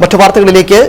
മറ്റു വാർത്തകളിലേക്ക്.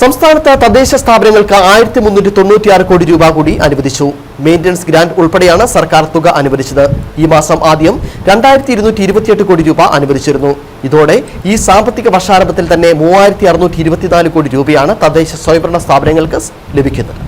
സംസ്ഥാനത്ത് തദ്ദേശ സ്ഥാപനങ്ങൾക്ക് ആയിരത്തി മുന്നൂറ്റി തൊണ്ണൂറ്റിയാറ് കോടി രൂപ കൂടി അനുവദിച്ചു. മെയിന്റനൻസ് ഗ്രാന്റ് ഉൾപ്പെടെയാണ് സർക്കാർ തുക അനുവദിച്ചത്. ഈ മാസം ആദ്യം രണ്ടായിരത്തി ഇരുന്നൂറ്റി ഇരുപത്തിയെട്ട് കോടി രൂപ അനുവദിച്ചിരുന്നു. ഇതോടെ ഈ സാമ്പത്തിക വർഷാരംഭത്തിൽ തന്നെ മൂവായിരത്തി അറുന്നൂറ്റി ഇരുപത്തിനാല് കോടി രൂപയാണ് തദ്ദേശ സ്വയംഭരണ സ്ഥാപനങ്ങൾക്ക് ലഭിക്കുന്നത്.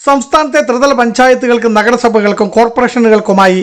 സംസ്ഥാനത്തെ ത്രിതല പഞ്ചായത്തുകൾക്കും നഗരസഭകൾക്കും കോർപ്പറേഷനുകൾക്കുമായി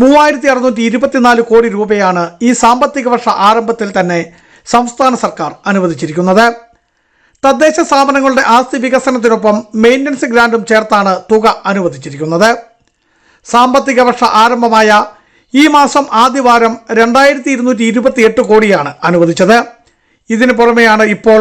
മൂവായിരത്തി അറുന്നൂറ്റി ഇരുപത്തിനാല് കോടി രൂപയാണ് ഈ സാമ്പത്തിക വർഷ ആരംഭത്തിൽ തന്നെ സംസ്ഥാന സർക്കാർ അനുവദിച്ചിരിക്കുന്നത്. തദ്ദേശ സ്ഥാപനങ്ങളുടെ ആസ്തി വികസനത്തിനൊപ്പം മെയിന്റനൻസ് ഗ്രാൻഡും ചേർത്താണ് തുക അനുവദിച്ചിരിക്കുന്നത്. സാമ്പത്തിക വർഷ ആരംഭമായ ഈ മാസം ആദ്യവാരം രണ്ടായിരത്തി ഇരുന്നൂറ്റി ഇരുപത്തി എട്ട് കോടിയാണ് അനുവദിച്ചത്. ഇതിനു പുറമെയാണ് ഇപ്പോൾ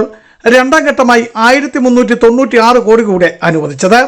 രണ്ടാം ഘട്ടമായി ആയിരത്തി മുന്നൂറ്റി തൊണ്ണൂറ്റി ആറ് കോടി കൂടെ അനുവദിച്ചത്.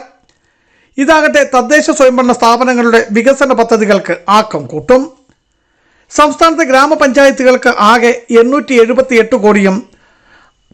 ഇതാകട്ടെ തദ്ദേശ സ്വയംഭരണ സ്ഥാപനങ്ങളുടെ വികസന പദ്ധതികൾക്ക് ആക്കം കൂട്ടും. സംസ്ഥാനത്തെ ഗ്രാമപഞ്ചായത്തുകൾക്ക് ആകെ എണ്ണൂറ്റി എഴുപത്തി എട്ട് കോടിയും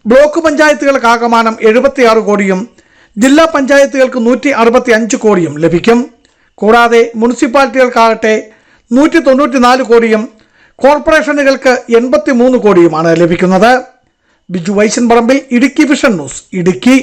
ബ്ലോക്ക് പഞ്ചായത്തുകൾക്ക് ആകമാനം എഴുപത്തിയാറ് കോടിയും ജില്ലാ പഞ്ചായത്തുകൾക്ക് നൂറ്റി അറുപത്തി അഞ്ച് കോടിയും ലഭിക്കും. കൂടാതെ മുനിസിപ്പാലിറ്റികൾക്കാകട്ടെ നൂറ്റി തൊണ്ണൂറ്റി നാല് കോടിയും കോർപ്പറേഷനുകൾക്ക് എൺപത്തി മൂന്ന് കോടിയുമാണ് ലഭിക്കുന്നത്. ബിജു വൈശൻ പറമ്പിൽ ഇടുക്കി വിഷൻ ന്യൂസ് ഇടുക്കി.